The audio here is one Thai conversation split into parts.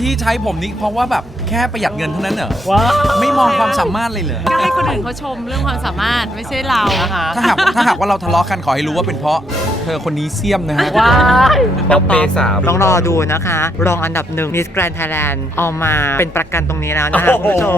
ที่ใช้ผมนี้เพราะว่าแบบ แค่ประหยัดเงินเท่านั้นเหรอว้าวไม่มองความสามารถเลยเหรอก็ให้คนอื่นเขาชมเรื่องความสามารถไม่ใช่เรานะคะถ้าหากถ้าหากว่าเราทะเลาะกันขอให้รู้ว่าเป็นเพราะเธอคนนี้เสียมนะฮะว้ายป๊อปเปสามต้องรอดูนะคะ รองอันดับหนึ่งมิสแกรน n d ไทยแลนด์เอามาเป็นประกันตรงนี้แล้วนะคะคุณผู้ชม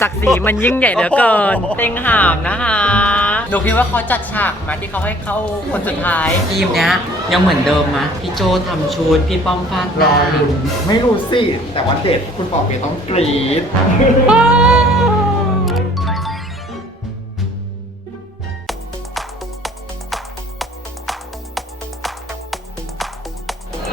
ศักดิ์ศรีมันยิ่งใหญ่เหลือเกินเต็งหามนะคะหนูคิดว่าเขาจัดฉากมาที่เขาให้เข้าคนสุดท้ายทีมเนี้ยยังเหมือนเดิมมะพี่โจทำชุดพี่ป้อมฟาดหรน้าอลุ้นไม่รู้สิแต่ว่าเด็ดคุณปอเปียะต้องกรี๊ด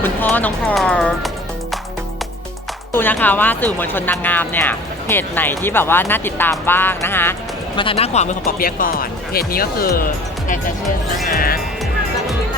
คุณพ่อน้องพอดูนะคะว่าสื่อมวลชนนางงามเนี่ยเพจไหนที่แบบว่าน่าติดตามบ้างนะคะมาทางหน้าขวามือของปอเปียกก่อนเพจนี้ก็คือแอนเชนนะคะ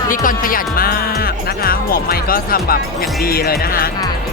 นี่กรขยันมากนะคะ หัวไม้ก็ทำแบบอย่างดีเลยนะคะ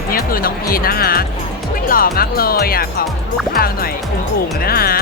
นี่ก็คือน้องพีนนะคะอุ๊ย หล่อมากเลยอะขอรูปทางหน่อยอุ่งๆนะคะ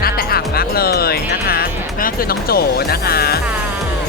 หน้าแต่อ่างมากเลยนะคะนั่นก็คือน้องโจนะคะ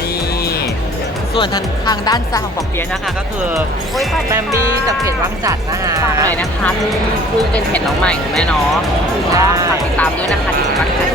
นี่ส่วนทางทางด้านซ้ายของปอเปียะนะคะ ก็คือแบมบี้กับเพจว่างจัดนะคะฝากหน่อยนะคะคือเป็นเพจน้องใหม่ของแม่เนาะก็ฝากติดตามด้วยนะคะที่สำนักข่าว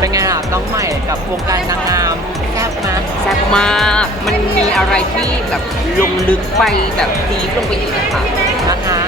เป็นไงครับน้องใหม่กับวงการนางงามแซ่บมากแซ่บมาก มันมีอะไรที่แบบลงลึกไปแบบดีลงไปอีกอะค่ะนะคะ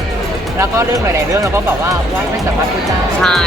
แล้วก็เรื่องหลาย ๆ เรื่องเราก็บอกว่าว่าไม่สามารถพูดได้ ใช่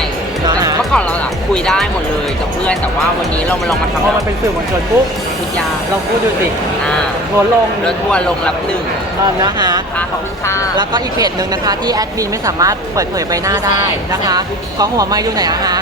อ่าแต่เมื่อก่อนเราอะคุยได้หมดเลยกับเพื่อน แต่ว่าวันนี้เรามาลองมาทำพอมันเป็นสื่อมวลชนปุ๊บทุกอย่างเราพูดดูสิอ่าทัวร์ลงเลือทัวร์ลงรับหนึ่งเออนะคะ ค่ะขอบคุณค่ะแล้วก็อีกเพจหนึ่งนะคะที่แอดมินไม่สามารถเปิดเผยใบหน้าได้นะคะของหัวไม้อยู่ไหนอะคะ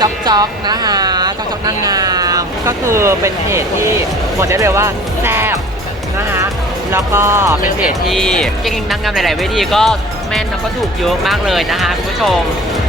จ๊อกจ๊อกนะคะจ๊อกจ๊อกนางงามก็คือเป็นเพจที่บอกได้เลยว่าแซ่บนะคะ แล้วก็เป็นเพจที่เก่งนางงามหลายๆเวทีก็แม่นแล้วก็ถูกเยอะมากเลยนะคะคุณผู้ชม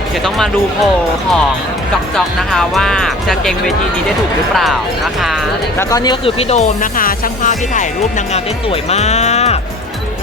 เดี๋ยวต้องมาดูโพลของจอกจอกนะคะว่าจะเก่งเวทีนี้ได้ถูกหรือเปล่านะคะ แล้วก็นี่ก็คือพี่โดมนะคะ ช่างภาพที่ถ่ายรูปนางงามได้สวยมาก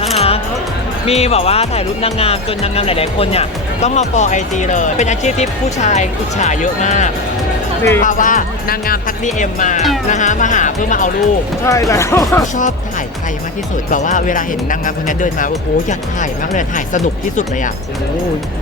นะคะมีแบบว่าถ่ายรูปนางงามจนนางงามหลาย ๆ คนเนี่ยต้องมาฟอไอจีเลย เป็นอาชีพที่ผู้ชายอิจฉาเยอะมาก เพราะว่านางงามทักดีเอ็มมานะคะมาหาเพื่อมาเอารูป ใช่แล้ว ชอบถ่ายใครมากที่สุดแบบว่าเวลาเห็นนางงามคนนั้นเดินมาโอ้โหอยากถ่ายมากเลยถ่ายสนุกที่สุดเลยอะโอ้โห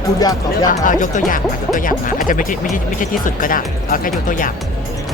พูดยากตอบยากเอานะยกตัวอย่างมายกตัวอย่างมาอาจจะไม่ใช่ไม่ใช่ไม่ใช่ที่สุดก็ได้เอาแค่ยกตัวอย่าง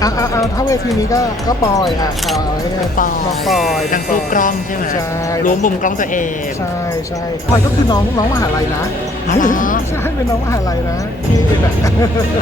อะอะอะถ้าเวทีนี้ก็ก็ปอยอะเอาให้ไงปอยน้องปอยนางสู้กล้องใช่ไหมใช่รู้มุมกล้องตัวเองใช่ใช่ปอยก็คือน้องน้องมหาลัยนะอ๋อเหรอ ใช่เป็นน้องมหาลัยนะที่แบบ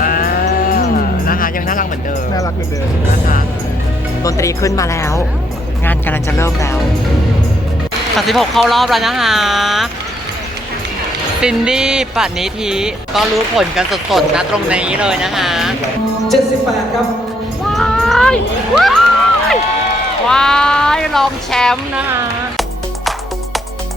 อ่า นะคะยังน่ารักเหมือนเดิมน่ารักเหมือนเดิมนะคะดนตรีขึ้นมาแล้ว งานกำลังจะเริ่มแล้ว36เข้ารอบแล้วนะคะซินดี้ปัดนิธิก็รู้ผลกันสดๆนะตรงนี้เลยนะคะ78 ครับ ว้าย ว้าย ว้ายรองแชมป์นะคะ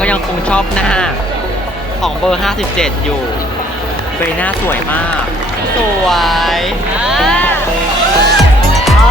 ก็ยังคงชอบหน้าของเบอร์ 57 อยู่ใบหน้าสวยมาก สวยโอ้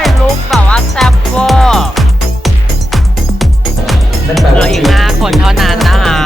ยลุกแบบว่าแซ่บเวอร์เหลืออีก 5 คนเท่านั้นนะคะ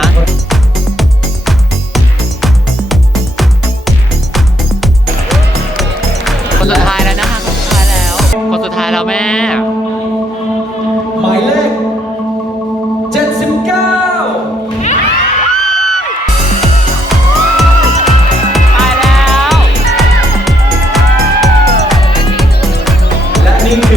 คนสุดท้ายแล้วนะคะคนสุดท้ายแล้ว คนสุดท้ายแล้วแม่หม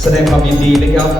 แสดงความยินดีนะครับ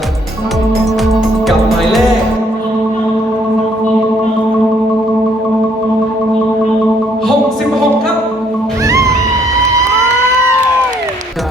กับหมายเลข66ครับ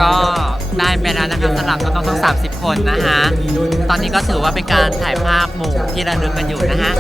ก็ได้ไปแล้วนะคะสำหรับน้องๆทั้ง 30 คนนะคะ ตอนนี้ก็ถือว่าเป็นการถ่ายภาพหมู่ที่ระลึกกันอยู่นะคะ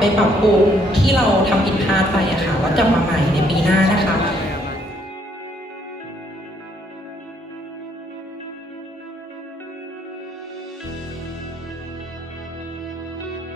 ไปปรับปรุงที่เราทำผิดพลาดไปอะค่ะแล้วกลับมาใหม่ในปีหน้านะคะ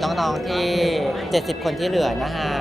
น้องๆที่ 70 คนที่เหลือนะคะ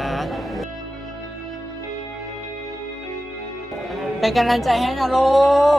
เป็นกำลังใจให้นะลู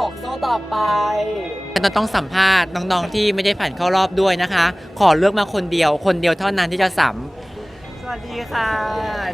กโซ่ต่อไปเราต้องสัมภาษณ์น้องๆที่ไม่ได้ผ่านเข้ารอบด้วยนะคะ ขอเลือกมาคนเดียว คนเดียวเท่านั้นที่จะสัมส วัสดีค่ะ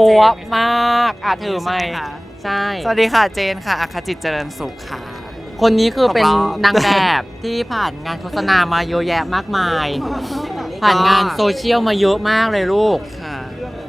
ปัวเจนมากอาถือไหมใช่ไหมคะใช่ สวัสดีค่ะเจนค่ะอาคาจิตเจริญสุขค่ะ คนนี้คือเป็นตกรอบนางแบบที่ผ่านงานโฆษณามาเยอะแยะมากมาย ผ่านงานโซเชียลมาเยอะมากเลยลูกค่ะ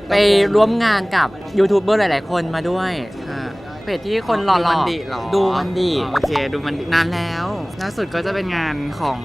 ไปร่วมงานกับยูทูบเบอร์หลาย ๆ คนมาด้วยค่ะเพจที่คนหล่อดูๆมันดีเหรอดูมันดี โอเค ดูมันดีนานแล้ว ล่าสุดก็จะเป็นงานของ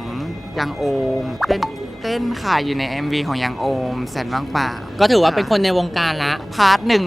ยังโอมเต้น เต้นค่ะอยู่ใน MV ของยังโอมแสนว่างเปล่าก็ถือว่าเป็นคนในวงการละ พาร์ทหนึ่ง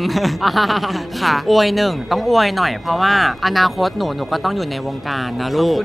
ค่ะ อวยหนึ่งต้องอวยหน่อย เพราะว่าอนาคตหนูหนูก็ต้องอยู่ในวงการนะลูก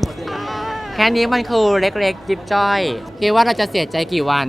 แค่นี้มันคือเล็กๆ จิ๊บจ้อย คิดว่าเราจะเสียใจกี่วัน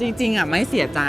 จริง ๆอะไม่เสียใจ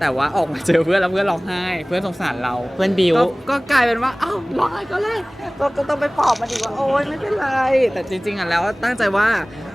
แต่ว่าออกมาเจอเพื่อนแล้วเพื่อนร้องไห้ เพื่อนสงสารเราเพื่อนบิว ก็ก็กลายเป็นว่าอ้าวร้องไห้ก็เลยก็ก็ต้องไปปลอบมันอีกว่าโอ๊ยไม่เป็นไร แต่จริง ๆอะแล้วตั้งใจว่า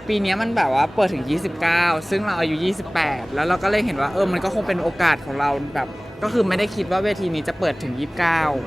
ปีเนี้ยมันแบบว่าเปิดถึง 29 ซึ่งเราอายุ 28 แล้วเราก็เลยเห็นว่าเออมันก็คงเป็นโอกาสของเราแบบ ก็คือไม่ได้คิดว่าเวทีนี้จะเปิดถึง 29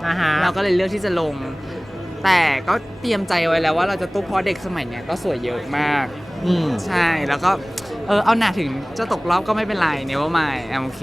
อ่าฮะ เราก็เลยเลือกที่จะลง แต่ก็เตรียมใจไว้แล้วว่าเราจะตู้เพราะเด็กสมัยเนี้ยก็สวยเยอะมาก อืม ใช่แล้วก็ เออเอาหนาถึงจะตกรอบก็ไม่เป็นไรเนว่าไม่แอมโอเค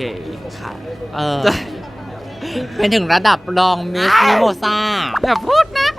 ค่ะ เออ เป็นถึงระดับรองมิสมิโมซ่าอย่าพูดนะ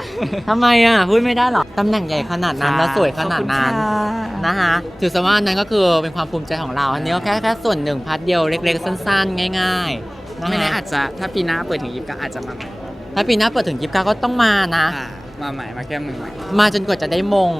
ทำไมอะ พูดไม่ได้หรอ ตำแหน่งใหญ่ขนาดนั้น แล้วสวยขนาดนั้นขอบคุณค่ะนะคะถือซะว่านั้นก็คือเป็นความภูมิใจของเรา อันนี้ก็แค่แค่ส่วนหนึ่งพาร์ทเดียวเล็ก ๆ สั้น ๆ ง่ายๆไม่แน่นะคะอาจจะถ้าปีหน้าเปิดถึงยิบก็อาจจะมาใหม่ถ้าปีหน้าเปิดถึงยิบเก้าก็ต้องมานะค่ะ มาใหม่มาแก้มือใหม่ มาจนกว่าจะได้มง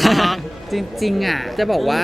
นะคะ จริงๆอะจะบอกว่า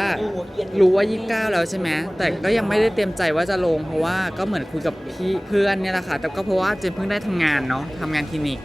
รู้ว่ายี่สิบเก้าแล้วใช่ไหมแต่ก็ยังไม่ได้เตรียมใจว่าจะลงเพราะว่าก็เหมือนคุยกับพี่เพื่อนเนี่ยแหละค่ะแต่ก็เพราะว่าเจนเพิ่งได้ทำงานเนาะทำงานคลินิก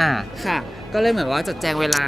อ่า ค่ะ ก็เลยเหมือนว่าจัดแจงเวลา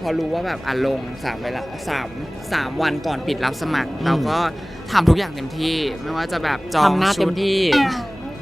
พอรู้ว่าแบบอะลงสามเวลาสามสามวันก่อนปิดรับสมัครอืมเราก็ทำทุกอย่างเต็มที่ ไม่ว่าจะแบบจองทำหน้าชุเต็ดมที่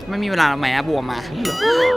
ไม่มีเวลาไหมอะบวมมา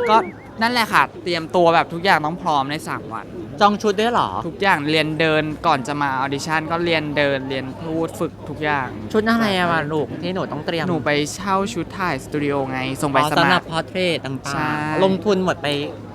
ก็ นั่นแหละค่ะ เตรียมตัวแบบทุกอย่างต้องพร้อมใน 3 วัน จองชุดด้วยเหรอ ทุกอย่างเรียนเดินก่อนจะมาออดิชั่นก็เรียนเดินเรียนพูดฝึกทุกอย่าง ชุดอะไรอะวะลูกที่หนูต้องเตรียมหนูไปเช่าชุดถ่ายสตูดิโอไง ส่งไปอ๋อสสำหมัรัคบร พอร์เทรตใช่ต่างๆ ลงทุนหมดไป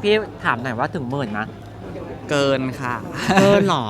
พี่ถามหน่อยว่าถึงหมื่นนะเกินค่ะ เกินเหรอ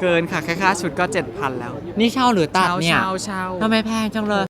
เกินค่ะแค่ค่าชุดก็ 7,000 แล้วนี่เช่าหรือตัดเช่าเนี่ยเช่าเช่าทำไมแพงจังเลย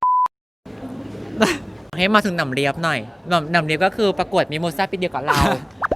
ให้มาถึงหนำเลียบหน่อยหนำหนำเลียบก็คือประกวดมิโมซ่าปีเดียวกับเรา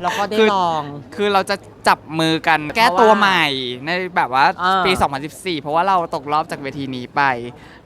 แล้วก็ได้คือลอง คือเราจะจับมือกันแก้ตัวใหม่ในแบบว่าเออปี 2014 เพราะว่าเราตกรอบจากเวทีนี้ไป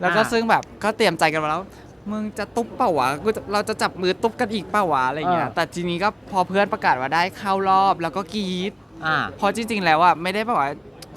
แล้วก็อ่าซึ่งแบบก็เตรียมใจกันมาแล้ว มึงจะตุ๊บเปล่าวะกูจะเราจะจับมือตุ๊บกันอีกเปล่าวะอะไรเงี้ยแต่ทีนี้ก็พอเพื่อนประกาศว่าได้เข้ารอบแล้วก็กรี๊ด อ่า เพราะจริงๆ แล้วอะไม่ได้แบบว่า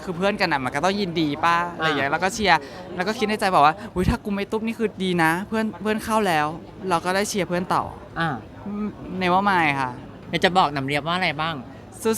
คือเพื่อนกันอะมันก็ต้องยินดีป้าอะไรอย่างเงี้ยแล้วก็เชียร์แล้วก็คิดในใจบอกว่าอุ้ยถ้ากูไม่ตุ๊บนี่คือดีนะ เพื่อนเพื่อนเข้าแล้ว เราก็ได้เชียร์เพื่อนต่ออ่าอืมในว่าไม่ค่ะเดี๋ยวจะบอกหนำเลียบว่าอะไรบ้าง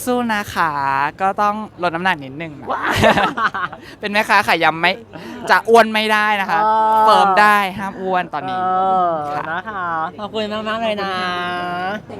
สู้ๆนะคะก็ต้องลดน้ำหนักนิดนึงนะเป็นแม่ค้าขายยำไม่จะอ้วนไม่ได้นะคะเออเฟิร์มได้ห้ามอ้วนตอนนี้เออค่ะ นะคะขอบคุณมากมากๆเลยนะ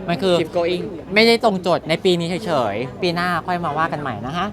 มันคือ keep going ไม่ได้ตรงโจทย์ในปีนี้เฉยๆ ปีหน้าค่อยมาว่ากันใหม่นะคะ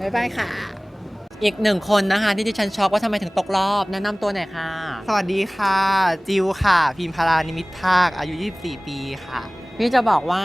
บ๊ายบายค่ะ อีกหนึ่งคนนะคะ ที่ดิฉันช็อกว่าทำไมถึงตกรอบ แนะนำตัวหน่อยค่ะ สวัสดีค่ะ จิวค่ะ พิมพารานิมิตภาค อายุ 24 ปีค่ะ พี่จะบอกว่า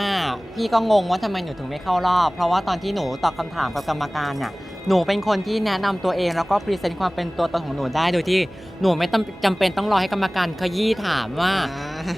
พี่ก็งงว่าทำไมหนูถึงไม่เข้ารอบ เพราะว่าตอนที่หนูตอบคำถามกับกรรมการเนี่ยหนูเป็นคนที่แนะนำตัวเองแล้วก็พรีเซนต์ความเป็นตัวตนของหนูได้โดยที่หนูไม่ต้องจำเป็นต้องรอให้กรรมการขยี้ถามว่า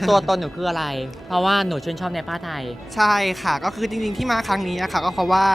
ตัวตนหนูคืออะไร เพราะว่าหนูชื่นชอบในผ้าไทย ใช่ค่ะก็คือจริงๆที่มาครั้งนี้นะคะก็เพราะว่า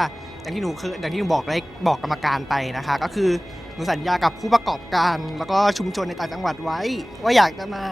อย่างที่หนูคืออย่างที่หนูบอกได้บอกกรรมการไปนะคะ ก็คือหนูสัญญากับผู้ประกอบการ แล้วก็ชุมชนในต่างจังหวัดไว้ ว่าอยากจะมา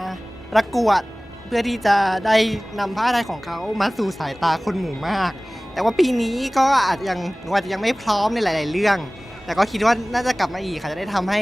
ประกวดเพื่อที่จะได้นำผ้าไทยของเขามาสู่สายตาคนหมู่มาก แต่ว่าปีนี้ก็อาจยังหนูอาจจะยังไม่พร้อมในหลาย ๆ เรื่อง แต่ก็คิดว่าน่าจะกลับมาอีกค่ะจะได้ทำให้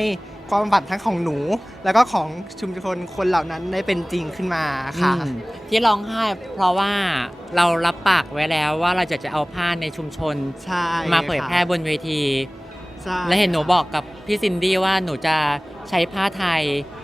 ความฝันทั้งของหนู แล้วก็ของชุมชนคนเหล่านั้นได้เป็นจริงขึ้นมาค่ะ อืมที่ร้องไห้เพราะว่าเรารับปากไว้แล้วว่าเราจะจะเอาผ้าในชุมชน ใช่มาเผยแพร่บนเวที ใช่และเห็นหนูบอกกับพี่ซินดี้ว่าหนูจะใช้ผ้าไทย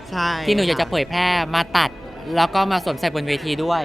ใช่ที่หนูอยากจะเผยแพร่มาตัด แล้วก็มาสวมใส่บนเวทีด้วย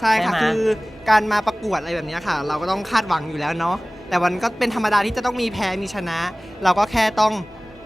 ใช่ค่ะใช่ไหมคือการมาประกวดอะไรแบบเนี้ยค่ะ เราก็ต้องคาดหวังอยู่แล้วเนาะแต่มันก็เป็นธรรมดาที่จะต้องมีแพ้มีชนะ เราก็แค่ต้อง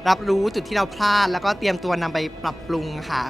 รับรู้จุดที่เราพลาด แล้วก็เตรียมตัวนำไปปรับปรุงค่ะ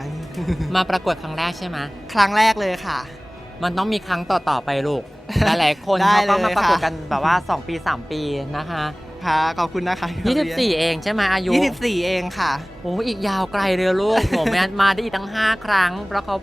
มาประกวดครั้งแรกใช่ไหมครั้งแรกเลยค่ะ มันต้องมีครั้งต่อ ๆ ไปลูก หลายๆคนได้เขาก็มาเลยประกวดค่ะ กันแบบว่า 2 ปี 3 ปีนะคะ ค่ะ ขอบคุณนะคะ24 เองใช่ไหมอายุ 24 เองค่ะ โอ้อีกยาวไกลเลยลูก ผมมามาได้อีกตั้ง 5 ครั้ง เพราะเขา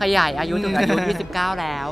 ขยายอายุถึงอายุ 29 แล้ว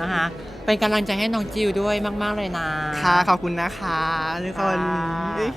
นะคะ เป็นกำลังใจให้น้องจิวด้วยมาก ๆ เลยนะ ค่ะขอบคุณนะคะทุกคนค่ะเอ้ย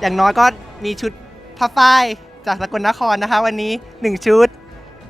อย่างน้อยก็มีชุดผ้าฝ้ายจากสกลนครนะคะ วันนี้ 1 ชุด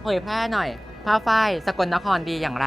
เผยแพร่หน่อย ผ้าฝ้ายสกลนครดีอย่างไร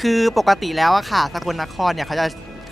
คือปกติแล้วอะค่ะ สกลนครเนี่ยเขาจะ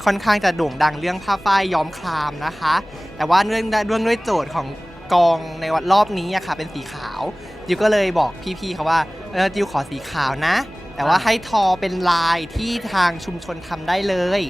ค่อนข้างจะโด่งดังเรื่องผ้าฝ้ายย้อมครามนะคะ แต่ว่าเนื่องเรื่องด้วยโจทย์ของกองในวันรอบนี้อะค่ะ เป็นสีขาวจิวก็เลยบอกพี่ๆเขาว่าเออจิวขอสีขาวนะ แต่ว่าให้ทอเป็นลายที่ทางชุมชนทำได้เลย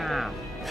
ค่ะ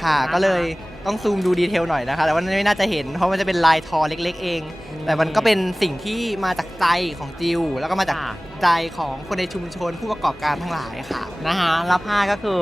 อ่าก็เลยต้องซูมดูดีเทลหน่อยนะคะ แต่ว่าไม่น่าจะเห็น เพราะมันจะเป็นลายทอเล็กๆเองแต่มันก็เป็นสิ่งที่มาจากใจของจิว แล้วก็มาจากค่ะ ใจของคนในชุมชนผู้ประกอบการทั้งหลายค่ะ นะคะแล้วผ้าก็คือ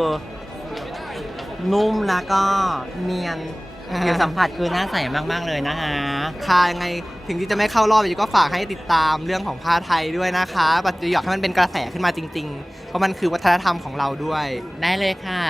นุ่มแล้วก็เนียนอ่า ผิวสัมผัสคือน่าใส่มากๆเลยนะคะค่ะยังไงถึงที่จะไม่เข้ารอบจิวก็ฝากให้ติดตามเรื่องของผ้าไทยด้วยนะคะ ปัจจุบันอยากให้มันเป็นกระแสขึ้นมาจริง ๆ เพราะมันคือวัฒนธรรมของเราด้วย ได้เลยค่ะ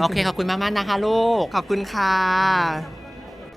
โอเคขอบคุณมากๆนะคะลูก ขอบคุณค่ะ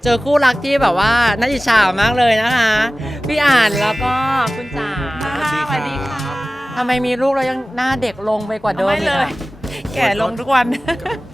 เจอคู่รักที่แบบว่าน่าอิจฉามากเลยนะคะ พี่อ่านแล้วก็คุณจ๋าสวัสดีค่ะทำไมมีลูกแล้วยังหน้าเด็กลงไปกว่าเดิมไม่อีกเลยอะ แก่ลงทุกวัน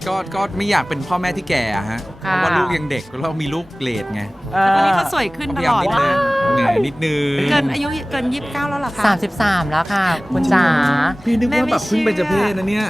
ก็ก็ไม่อยากเป็นพ่อแม่ที่แก่อะฮะ เพค่ะ ราะว่าลูกยังเด็กแล้วมีลูกเลดไงเออวันนี้เขาสวยขึ้นตพยายาลมอดนิดนึงเหนื่อยนิดนึงเกินอายุเกิน 29 แล้วเหรอคะสามสิบสามแล้วค่ะ คุณจ๋าพี่นึกแม่ว่าไม่แบบเพิ่งเป็นเชื่เจอเพศนะเนี่ย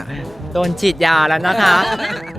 โดนฉีดยาแล้วนะคะ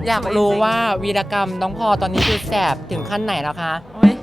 อยากรู้ว่าวีรกรรมน้องพอตอนนี้คือแสบถึงขั้นไหนแล้วคะ โอ๊ย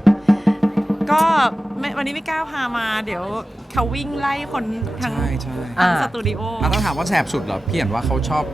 ก็ไม่วันนี้ไม่กล้าพามา เดี๋ยวเขาวิ่งไล่คนทั้งใช่ใช่อ่าทั้งสตูดิโอ อะถ้าถามว่าแสบสุดเหรอพี่เห็นว่าเขาชอบ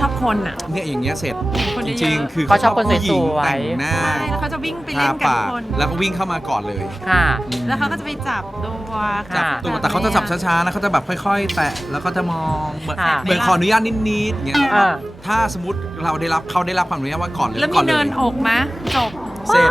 ชอบคนอะ เนี่ยอย่างเงี้ยเสร็จคนจเยอะๆ ริงๆ คือเขาชอบคนผู้หญิงสวยๆ แต่งหน้าใช่แล้วเขาจะวิ่งไปทาเล่นกับปากคน แล้วก็วิ่งเข้ามาก่อนเลยค่ะ อืมแล้วเขาก็จะไปจับตัวจับตัวแต่เขาจะจับช้าๆนะเขาจะแบบค่อย ๆ แตะแล้วก็จะมองเหมือนค่ะ เหมือนขออนุญาตนิดๆอย่างเงี้ยเออถ้าสมมติเราได้รับเขาได้รับความอนุญาตว่าก่อนเลยแล้วก่มีอนเลเนิยนอกนะจบ เสร็จ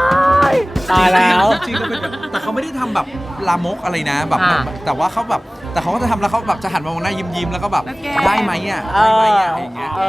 ตายแล้ว จริงๆก็เป็นแบบแต่เขาไม่ได้ทำแบบลามกอะไรนะแบบอ่า แต่ว่าเขาแบบ แต่เขาก็จะทำแล้วเขาแบบจะหันมามองหน้ายิ้มยิ้มๆแล้วก็แบบแล้วแก ได้ไหมอะเอได้ไหมออะอะไรอย่างเงี้ย เอ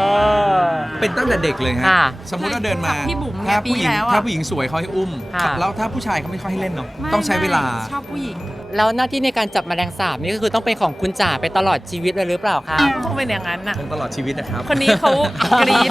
อ เป็นตั้งแต่เด็กเลยฮะค่ะสมมุติเราเดินมากับพี่บุ๋มไงถ้าผู้หญิงปีแล้วอะ ถ้าผู้หญิงสวยเขาให้อุ้ม ค่ะ แล้วถ้าผู้ชายเขาไม่ค่อยให้เล่นเนาะ ไม่ต้องใช้เวลา ไม่ชอบผู้หญิงแล้วหน้าที่ในการจับแมลงสาบนี่ก็คือต้องเป็นของคุณจ๋าไปตลอดชีวิตเลยหรือเปล่าคะคงเป็นอย่างนั้นน่ะตลอดชีวิตนะครับ คนนี้เขากรี๊ด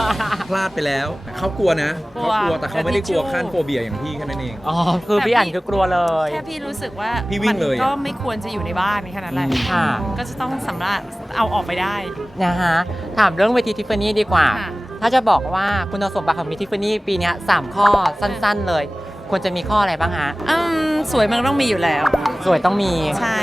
พลาดไปแล้วเขากลัวนะกลัวเขากลัวแต่เขาไม่ได้กลัวแต่ทิชชู่ขั้นโฟเบียอย่างพี่แค่นั้นเอง อ๋อคือพี่อ่านคือกลัวเลยแค่พี่รู้สึกว่าพี่วิ่งเลยมันก็ไม่ควรจะอยู่ในบ้านแค่นั้นแหละอืมค่ะก็จะต้องสำหรับเอาออกไปได้ นะฮะถามเรื่องเวทีทิฟฟานี่ดีกว่า ค่ะ ถ้าจะบอกว่าคุณสมบัติของมิทิฟฟานี่ปีเนี้ยสามข้อสั้นๆเลย ควรจะมีข้ออะไรบ้างฮะ อืมสวยมันต้องมีอยู่แล้ว สวยต้องมี ใช่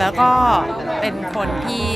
แล้วก็เป็นคนที่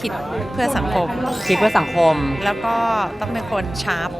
คิดเพื่อสังคม คิดเพื่อสังคม แล้วก็ต้องเป็นคนชาร์ป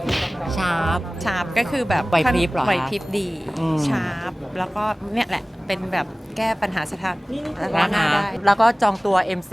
ชาร์ปชาร์ปก็คือแบบไหวพริบเหรอคะไหวพริบดีอืม ชาร์ปแล้วก็เนี่ยแหละเป็นแบบแก้ปัญหาสถานนะหน้าคะ ได้แล้วก็จองตัว MC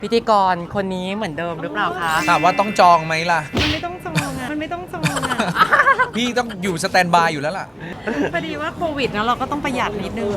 พิธีกรคนนี้เหมือนเดิมหรือเปล่าคะ ถามว่าต้องจองไหมล่ะ มันไม่ต้องจองอะมัน ไม่ต้องจองอะพี่ต้องอยู่สแตนบายอยู่แล้วล่ะ พอดีว่าโควิดแล้วเราก็ต้องประหยัดนิดนึง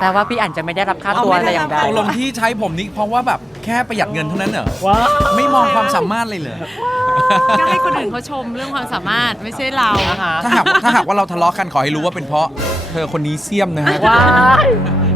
แต่ว่าพี่อ่านจะไม่ได้รับค่าตัวเอาไม่แต่ได้อย่างใดรับตกลงที่ใช้ผมนี่เพราะว่าแบบแค่ประหยัดเงินเท่านั้นเหรอ ว้าวไม่มองความสามารถเลยเหรอ ก็ให้คนอื่นเขาชมเรื่องความสามารถไม่ใช่เรา นะคะถ้าหากถ้าหากว่าเราทะเลาะกันขอให้รู้ว่าเป็นเพราะเธอคนนี้เสียมนะฮะ ว้าย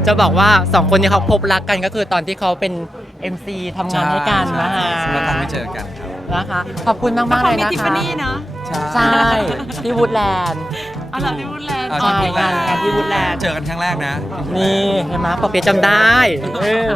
จะบอกว่าสองคนนี้เขาพบรักกันก็คือตอนที่เขาเป็น MC ทำงานให้กันนะคะแล้วตอนไม่เจอกันครับ นะคะ ขอบคุณมากๆเลยมีนะทิฟคะฟานี่เนาะใช่ที่วูดแลนด์อ๋อเหรอที่วูดแลนด์อ่าใช่งานงานที่วูดแลนด์เจอกันครั้งแรกนะ นี่เห็นไหมปอเปียะจำได้เออ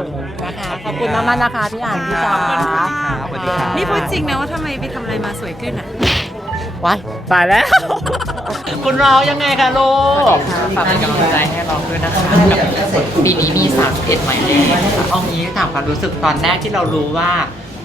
นะคะขอบคุณมากๆนะคะพี่อ่านพี่จ๋าสวัสดีครับนี่พูดจริงนะว่าทำไมไปทำอะไรมาสวยขึ้นอะว้ายตายแล้ว คุณเรายังไงคะลูกฝากเป็นกำลังใจให้เราด้วยนะคะกับปีนี้มี 31หมายเลขเอางี้ถามความรู้สึกตอนแรกที่เรารู้ว่า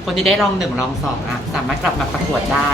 คนที่ได้รองหนึ่งรองสองอะสามารถกลับมาประกวดได้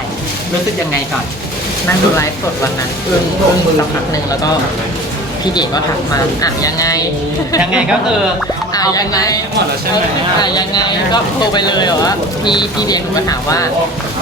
รู้สึกยังไงก่อน นั่งดูไลฟ์สดวันนั้นอึ้งอึ้งสักพักหนึ่งแล้วก็พี่เก๋ก็ทักมาอะยังไงยังไงก็คืออะเอายังไงหมดแล้วใช่ไหมอะยังไงก็โทรไปเลยเหรอว่าพี่พี่เลี้ยงหนูก็ถามว่า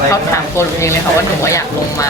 เขาถามตัวหนูเองเลยค่ะว่าหนูว่าอยากลงไหม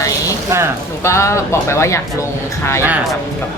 อ่า หนูก็บอกไปว่าอยากลงค่ะอยากทำแบบ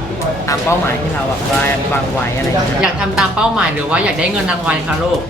ตามเป้าหมายที่เราแบบว่าวางไว้อะไรอย่างเงี้ย อยากทำตามเป้าหมายหรือว่าอยากได้เงินรางวัลคะลูก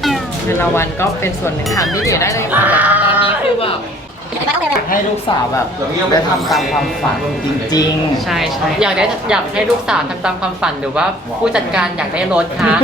เงินรางวัลก็เป็นส่วนหนึ่งถามพี่เก๋ได้เลยค่ะตอนนี้คือแบบ ให้ลูกสาวแบบได้ทำตามความฝันจริงใช่ใช่อยากได้อยากให้ลูกสาวทำตามความฝันหรือว่าผู้จัดการอยากได้รถคะ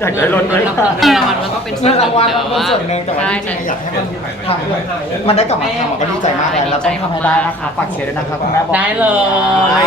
อยากได้รถด้วยเงินรางวัลมันก็เป็นส่เงิวนนหนึ่รางงวัลแต่มันเป็นส่วนหนึ่งแต่ว่าใช่จริงๆแต่อยากให้มันทำมันได้กลับมาทำก็ดีใจมากแล้วแล้วต้องทำให้ได้นะคะฝากเชียร์ด้วยนะครับคุณแม่บอกได้เลย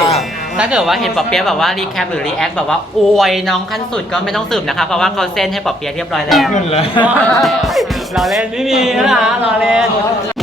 ถ้าเกิดว่าเห็นปอเปี๊ยะแบบว่ารีแคปหรือรีแอคแบบว่าอวยน้องขั้นสุดก็ไม่ต้องสืบนะคะ เพราะว่าเขาเซ็นให้ปอเปี๊ยะเรียบร้อยแล้วเงินเลยรอเล่นไม่มีนะคะรอเล่น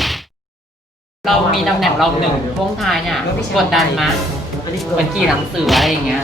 เรามีตำแหน่งรองหนึ่งพ่วงท้ายเนี่ยกดดันมะเหมือนขี่หลังเสืออะไรอย่างเงี้ย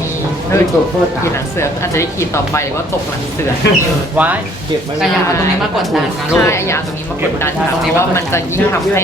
มีเฮ้ยตัวเปิดขี่หลังเสืออาจจะได้ขี่ต่อไปหรือว่าตกหลังเสือว้ายเก็บไว้แต่อย่าเอาตรงนี้มากดดันนะลูกใช่อยาตรงนี้มากดดันค่ะตรงนี้ว่ามันจะยิ่งทำให้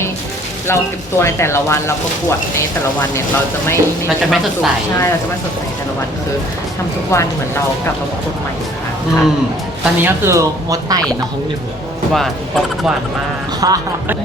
เราเก็บตัวในแต่ละวันเราประกวดในแต่ละวันเนี่ยเราจะไม่เราจะไม่สดใส ใช่เราจะไม่สดใสแต่ละวันคือทำทุกวันเหมือนเรากลับมาประกวดใหม่อีกครั้งอืค่ะมตอนนี้ก็คือมดไต่น้องอยู่หวานป๊อปหวานมาก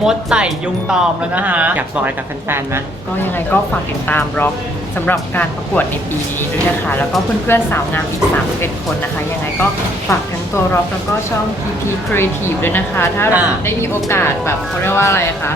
มดไต่ยุงตอมแล้วนะฮะ อยากบอกอะไรกับแฟนๆไหม ก็ยังไงก็ฝากติดตามร็อกสำหรับการประกวดในปีนี้ด้วยนะคะ แล้วก็เพื่อนๆสาวงามอีก31คนนะคะ ยังไงก็ฝากทั้งตัวร็อกแล้วก็ช่อง PP Creative ด้วยนะคะ ถ้าเราอ่า ได้มีโอกาสแบบเขาเรียกว่าอะไรคะ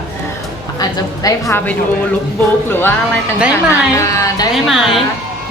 อาจจะได้พาไปดูลุคบุ๊กหรือว่าอะไรต่างๆได้ไหมนานาได้ไหม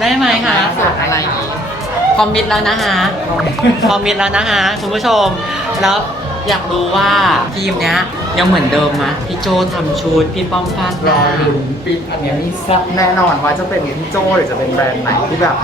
ได้ไหมคะฝากอะไรอีกคอมมิตแล้วนะฮะคอมมิตแล้วนะฮะคุณผู้ชม แล้วอยากรู้ว่าทีมเนี้ยยังเหมือนเดิมไหมพี่โจทำชุด พี่ป้อมฟาดหรน้าอลุ้นปีอันเนี้ยนี่แซ่บแน่นอนว่าจะเป็นพี่โจ้หรือจะเป็นแบรนด์ไหนที่แบบ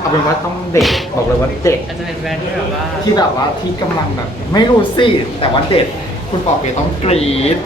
เอาเป็นว่าต้องเด็ดบอกเลยว่าเด็ด อาจจะเป็นแบรนด์ที่แบบว่า ที่แบบว่าที่กำลังแบบ ไม่รู้สิแต่ว่าเด็ดคุณปอเปียะต้องกรี๊ด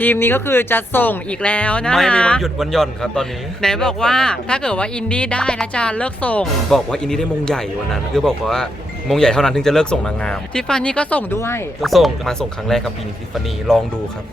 ทีมนี้ก็คือจะส่งอีกแล้วนะไม่มีฮะวันหยุดวันหย่อนครับตอนนี้ ไหนบอกว่าถ้าเกิดว่าอินดี้ได้นะจะเลิกส่ง บอกว่าอินดี้ได้มงใหญ่วันนั้น คือบอกว่ามงใหญ่เท่านั้นถึงจะเลิกส่งนางงามทิฟฟานี่ก็ส่งด้วยก็ส่งมาส่งครั้งแรกครับปีนี้ทิฟฟานีลองดูครับ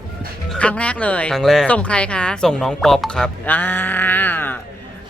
ครั้งแรกเลย ครั้งแรก ส่งใครคะ ส่งน้องป๊อปครับ อ่า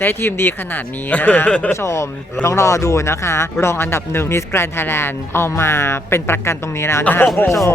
ได้ทีมดีขนาดนี้นะคะคุณผู้ชม ต้องรอดูนะคะ รองอันดับหนึ่งมิสแกรน d ไทยแลนด์ออกมาเป็นประกันตรงนี้แล้วนะคะคุณผู้ชม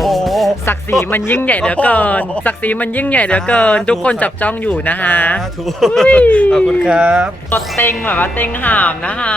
ศักดิ์ศรีมันยิ่งใหญ่เหลือเกิน ศักดิ์ศรีมันยิ่งใหญ่เหลือเกิน ทุกคนจับจ้องอยู่นะคะถูกขอบคุณครับก็เต็งแบบว่าเต็งห่ามนะคะ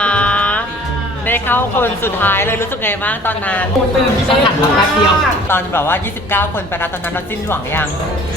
ได้เข้าคนสุดท้ายเลยรู้สึกไงบ้างตอนนั้นตื่นเต้นหันมาแป๊บเดียวตอนแบบว่า 29 คนไปแล้วตอนนั้นเราสิ้นหวังยัง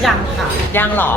ยังค่ะ ยังเหรอ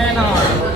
แน่นอนหนูคิด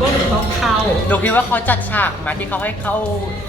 ว่าหนูต้องเข้าหนูคิดว่าเขาจัดฉากมาที่เขาให้เข้า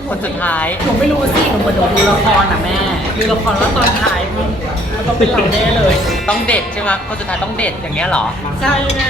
คนสุดท้าย หนูไม่รู้สิหนูเหมือนหนูดูละครนะแม่ดูละครแล้วตอนท้ายมันมันต้องเป็นเราแน่เลย ต้องเด็ดใช่ไหมคนสุดท้ายต้องเด็ดอย่างเงี้ยเหรอ ใช่แม่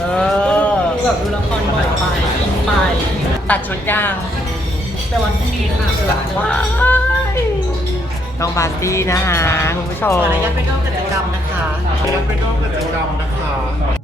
เออดูแบบดูละครบ่อยไปอินไป ตัดชุดยาง แต่วันพรุ่งนี้ค่ะหลังว่าน้องบาร์ตี้นะคะคุณผู้ชมขออนุญาตไปร่วมกิจกรรมนะคะไปร่วมกิจกรรมนะคะ